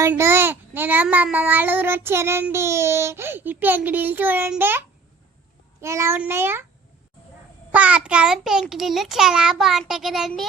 ఏమండి నేను మా అమ్మ వాళ్ళ ఊరు వచ్చానండి. ఈ పెంకుడిల్లు చూడండి. ఎలా ఉన్నాయో. పాతకాలం పెంకుడిల్లు చాలా బాగుంటాయి కదండి.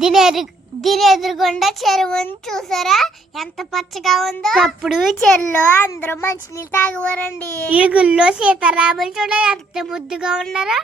దీని ఎదురు దీని ఎదురుగుండా చెరువుని చూసారా? ఎంత పచ్చగా ఉందో. అప్పుడు చెరువులో అందరూ మంచినీళ్ళు తాగవారండి. ఈ గుళ్ళో సీతారాములు చూడ ఎంత ముద్దుగా ఉన్నారా.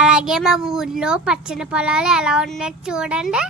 అలాగే మా ఊర్లో పచ్చని పొలాలు ఎలా ఉన్నాయో చూడండి.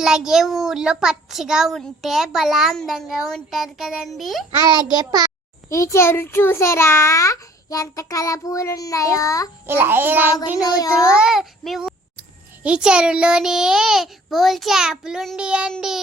అలాగే ఊర్లో పచ్చిగా ఉంటే బలా అందంగా ఉంటది కదండి. అలాగే ప- ఈ చెరువు చూసారా? ఎంత కలపూలు ఉన్నాయో? ఇలా ఇలాంటి నూతులు? ఈ చెరువులోని బోల్ చేపలు ఉండేయండి.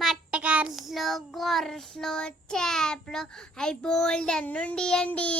మట్టకారసులో గొర్రెలు చేపలు అవి బోల్డ్ అన్ని ఉండేయండి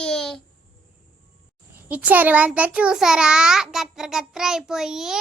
ఈ చెరువు అంతా చూసారా? గత్ర గత్ర అయిపోయి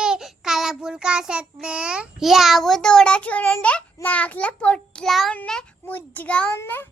కలపూలు కాసేస్తున్నాయి ఈ ఆవు దూడ చూడండి నాకులో పొట్లా ఉన్నాయి ముజ్జిగా ఉన్నాయి.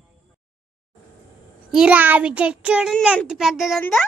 ఈ రావి చెట్టు చూడండి ఎంత పెద్దది ఉందో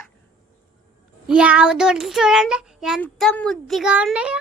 ఈ ఆవు దూడలు చూడండి ఎంత ముద్దిగా ఉన్నాయో.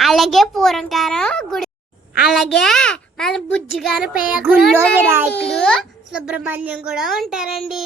అలాగే పూరంకారం గుడి అలాగే మన బుజ్జిగారు పేయ గుళ్ళో వినాయకుడు సుబ్రహ్మణ్యం కూడా ఉంటారండి.